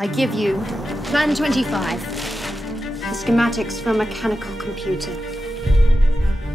I give you Plan 25. The schematics for a mechanical computer.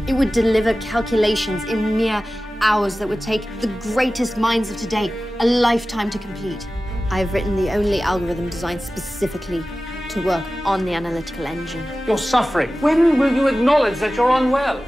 It would deliver calculations in mere hours that would take the greatest minds of today a lifetime to complete. I've written the only algorithm designed specifically to work on the analytical engine. You're suffering. When will you acknowledge that you're unwell?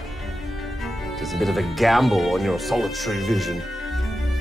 It's a bit of a gamble on your solitary vision.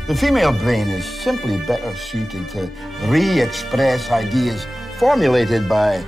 The female brain is simply better suited to re express ideas formulated by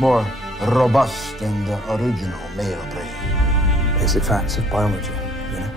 more robust and original male brain. Basic facts of biology, you know?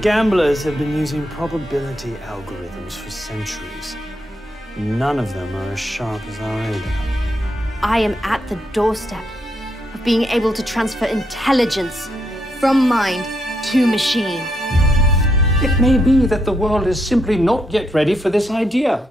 Gamblers have been using probability algorithms for centuries. None of them are as sharp as our Ada. I am at the doorstep of being able to transfer intelligence from mind to machine. It may be that the world is simply not yet ready for this idea.